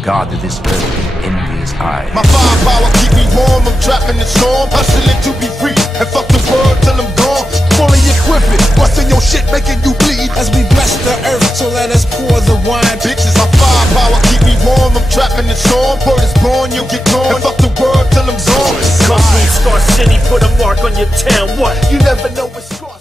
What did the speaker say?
God, that this earth in envious eyes. My firepower keep me warm, I'm trapping the storm, hustling to be free, and fuck the world till I'm gone. Fully equipped, busting your shit, making you bleed. As we bless the earth, so let us pour the wine. Bitches, my firepower keep me warm, I'm trapping the storm. Bird is born, you get gone, and fuck the world till I'm gone. Come Star City, put a mark on your town. What? You never know what's.